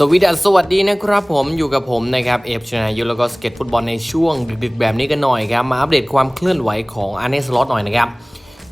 สวีดัสสวัสดีนะครับผมอยู่กับผมนะครับเอฟชนายุแล้วก็สเก็ตฟุตบอลในช่วงดึกๆแบบนี้กันหน่อยครับ มาอัปเดตความเคลื่อนไหวของอันเนสล็อตหน่อยนะครับ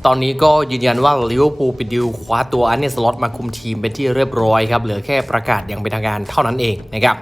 ตอนนี้ก็ยืนยันว่าลิเวอร์พูลปิดดิวคว้าตัวอันเนสล็อตมาคุมทีมเป็นที่เรียบร้อยครับ เหลือแค่ประกาศอย่างเป็นทางการเท่านั้นเองนะครับ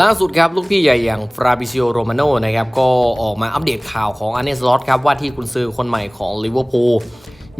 ล่าสุดครับลูกพี่ใหญ่อย่างฟราบิซิโอโรมาโนนะครับก็ออกมาอัปเดตข่าวของอันเนสล็อตครับว่าที่กุนซือคนใหม่ของลิเวอร์พูล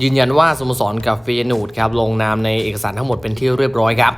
ยืนยันว่าสโมสรกับฟยนูดครับลงนามในเอกสารทั้งหมดเป็นที่เรียบร้อยครับ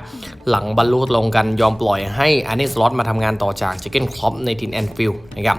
หลังบรรลุลงกันยอมปล่อยให้อันเนสล็อตมาทำงานต่อจากเจเกนคลอปในทินแอนฟิลด์นะครับ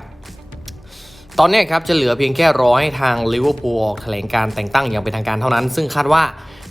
ตอนนี้ครับจะเหลือเพียงแค่รอให้ทางลิเวอร์พูลออกแถลงการแต่งตั้งอย่างเป็นทางการเท่านั้น ซึ่งคาดว่า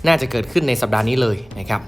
น่าจะเกิดขึ้นในสัปดาห์นี้เลยนะครับ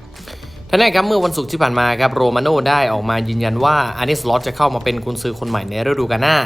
ท่านแน่ครับเมื่อวันศุกร์ที่ผ่านมาครับโรมาโน่ได้ออกมายืนยันว่าอานิสลอตจะเข้ามาเป็นกุนซือคนใหม่ในฤดูกาลหน้า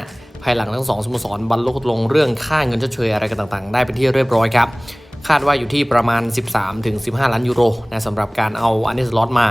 ภายหลังทั้งสองสโมสรบรรลุลงเรื่องค่าเงินชดเชยอะไรกันต่างๆ ได้เป็นที่เรียบร้อยครับ คาดว่าอยู่ที่ประมาณ 13-15 ล้านยูโรนะสำหรับการเอาอานิสลอตมา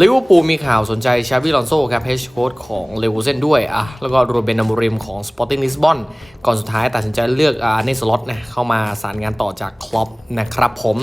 ลิเวอร์พูลมีข่าวสนใจชาบิลอนโซครับเฮดโค้ชของเลวูเซนด้วยอะแล้วก็โรเบนนามูริมของสปอร์ติ้งลิสบอนก่อนสุดท้ายตัดสินใจเลือกอาเนสล็อตนะเข้ามาสารงานต่อจากคลอปนะครับผม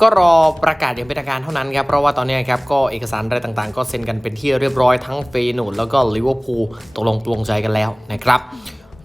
ก็รอประกาศอย่างเป็นทางการเท่านั้นครับ เพราะว่าตอนนี้ครับก็เอกสารอะไรต่างๆ ก็เซ็นกันเป็นที่เรียบร้อยทั้งเฟยนูดแล้วก็ลิเวอร์พูลตกลงปลงใจกันแล้วนะครับ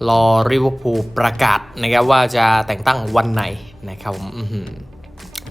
รอริเวอร์พูลประกาศนะครับว่าจะแต่งตั้งวันไหนนะครับ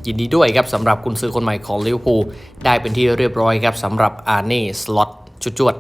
ยินดีด้วยครับสำหรับกุนซื้อคนใหม่ของลิเวอร์พูลได้เป็นที่เรียบร้อยครับสำหรับอาร์เน่สล็อตจุดจวด